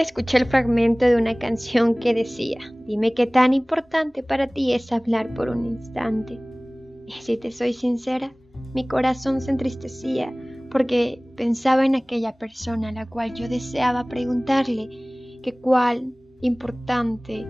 escuché el fragmento de una canción que decía, dime qué tan importante para ti es hablar por un instante. Y si te soy sincera, mi corazón se entristecía porque pensaba en aquella persona a la cual yo deseaba preguntarle que cuál importante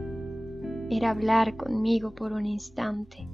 era hablar conmigo por un instante.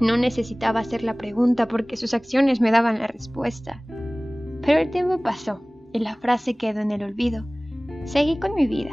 No necesitaba hacer la pregunta porque sus acciones me daban la respuesta. Pero el tiempo pasó y la frase quedó en el olvido. Seguí con mi vida.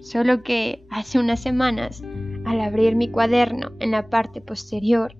Solo que hace unas semanas, al abrir mi cuaderno en la parte posterior,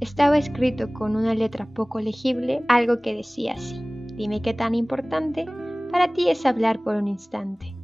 estaba escrito con una letra poco legible algo que decía así. Dime qué tan importante para ti es hablar por un instante.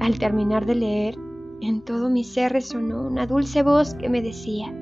Al terminar de leer, en todo mi ser resonó una dulce voz que me decía,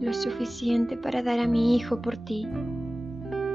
lo suficiente para dar a mi hijo por ti.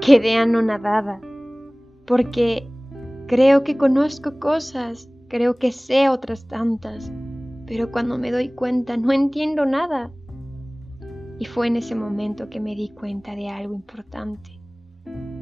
Quedé anonadada, porque creo que conozco cosas, creo que sé otras tantas, pero cuando me doy cuenta no entiendo nada. Y fue en ese momento que me di cuenta de algo importante.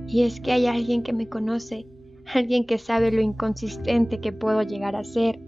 Y es que hay alguien que me conoce, alguien que sabe lo inconsistente que puedo llegar a ser,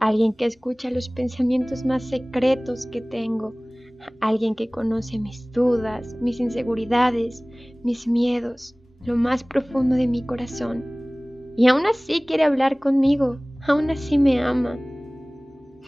alguien que escucha los pensamientos más secretos que tengo, alguien que conoce mis dudas, mis inseguridades, mis miedos, lo más profundo de mi corazón. Y aún así quiere hablar conmigo, aún así me ama.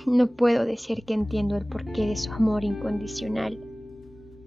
No puedo decir que entiendo el porqué de su amor incondicional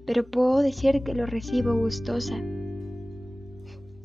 pero puedo decir que lo recibo gustosa.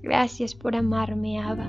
Gracias por amarme, Ava.